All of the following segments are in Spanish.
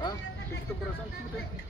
¿Ah? ¿Qué es tu corazón? Súbete.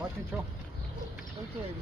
Va, Chincho. Este, el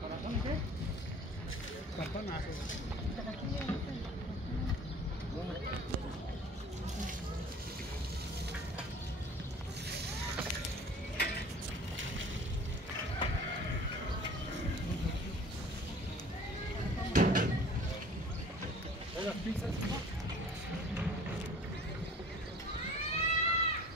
corazón. Está Las pizzas.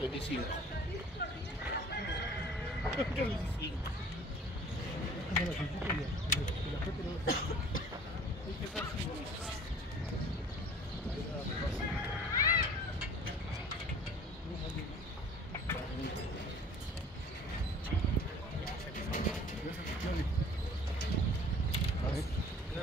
Veinticinco.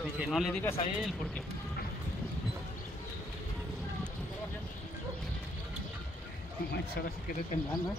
Dije, no le digas a él porque ahora sí quedé temblando. ¿eh?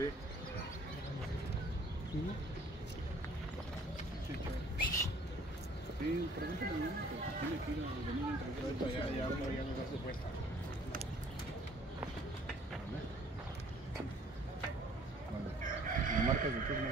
Sí. Sí, tiene que ir a venir a. Ya, ya, ya, ya nos da su cuenta. Vale. ¿Me marcas de turno?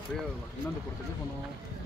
Estoy imaginando por teléfono,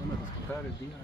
van a descontar el día.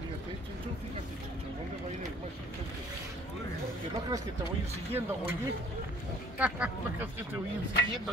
Fíjate, Chincho, fíjate, Chincho, ¿dónde va a ir el macho entonces? Porque no crees que te voy a ir siguiendo, güey. no crees que te voy a ir siguiendo.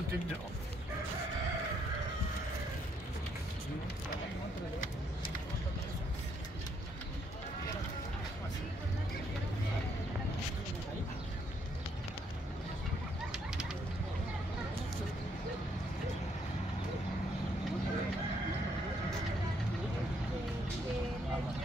Órale, pues.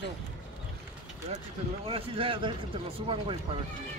está, Chincho. Ya que te lo- Ahora sí, ya, deja que te lo suban, güey, para que...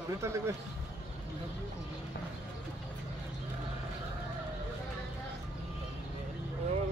Apriétale, güey.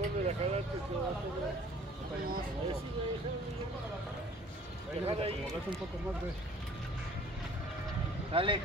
¿dónde la jalaste? Ahí. Un poco más, güey. Dale.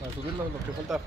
Para subir lo, lo que falta.